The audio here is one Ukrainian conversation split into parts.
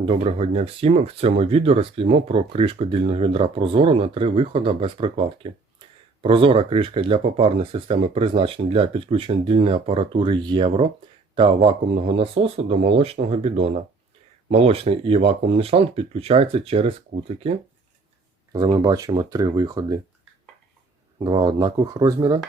Доброго дня всім! В цьому відео розповімо про кришку дільного відра Прозоро на три виходи без прокладки. Прозора кришка для попарної системи призначена для підключення дільної апаратури Євро та вакуумного насосу до молочного бідона. Молочний і вакуумний шланг підключаються через кутики. За ми бачимо три виходи. Два однакових розміра.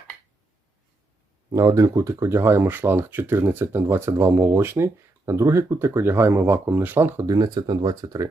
На один кутик одягаємо шланг 14 на 22 молочний. На другий кутик одягаємо вакуумний шланг 11 на 23.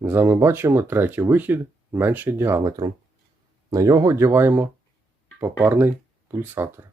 За ми бачимо третій вихід менший діаметром. На нього одягаємо попарний пульсатор.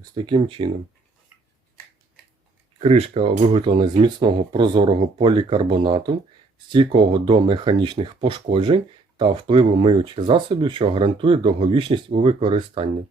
Ось таким чином. Кришка виготовлена з міцного прозорого полікарбонату, стійкого до механічних пошкоджень та впливу миючих засобів, що гарантує довговічність у використанні.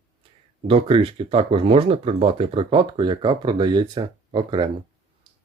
До кришки також можна придбати прокладку, яка продається окремо.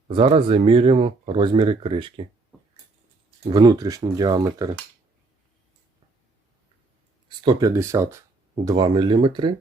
Зараз замірюємо розміри кришки. Внутрішній діаметр 152 мм.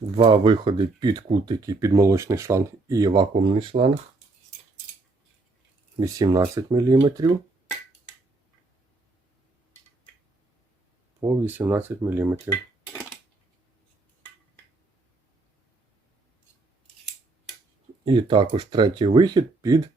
Два виходи під кутики, під молочний шланг і вакуумний шланг 18 мм. По 18 мм. І також третій вихід під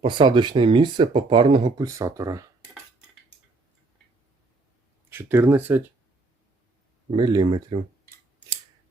посадочне місце попарного пульсатора. 14 мм.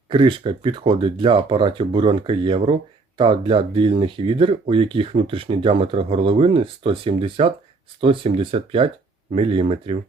Кришка підходить для апаратів бурьонка Євро та для дильних відер, у яких внутрішній діаметр горловини 170-175 мм.